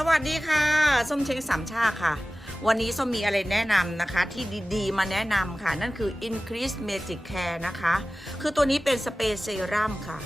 สวัสดีค่ะ ส้มเช้งสามชาค่ะ วันนี้ส้มมีอะไรแนะนำนะคะ ที่ดีๆ มาแนะนำค่ะ นั่นคือ Increase Magic Care นะคะ คือตัวนี้เป็นสเปรย์เซรั่มค่ะ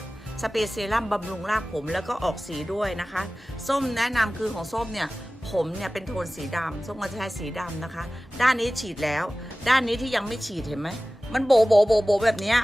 สเปรย์เซรั่มบำรุงรากผมแล้วก็ออกสีด้วยนะคะ ส้มแนะนำคือของส้มเนี่ย ผมเนี่ยเป็นโทนสีดำส้มก็จะใช้สีดำนะคะ ด้านนี้ฉีดแล้ว ด้านนี้ที่ยังไม่ฉีดเห็นไหม มันโบโบโบโบแบบนี้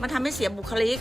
มันทำให้เสียบุคลิก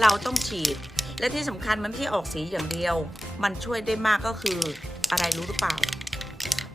เราต้องฉีด และที่สำคัญมันไม่ใช่ออกสีอย่างเดียว มันช่วยได้มากก็คืออะไรรู้หรือเปล่า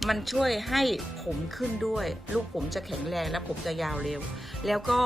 มันช่วยให้ผมขึ้นด้วย ลูกผมจะแข็งแรงและผมจะยาวเร็ว แล้วก็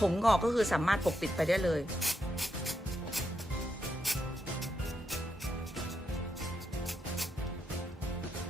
ผมงอกก็คือสามารถปกปิดไปได้เลย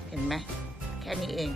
เห็นไหมแค่นี้เอง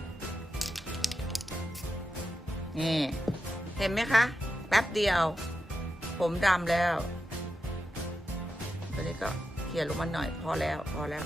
นี่ เห็นไหมคะ แป๊บเดียว ผมดำแล้ว ตัวนี้ก็เขี่ยลงมาหน่อยพอแล้วพอแล้ว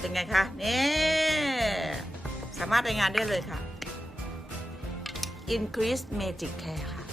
เป็นไงคะนี่สามารถรายงานได้เลยค่ะ increase magic care ค่ะ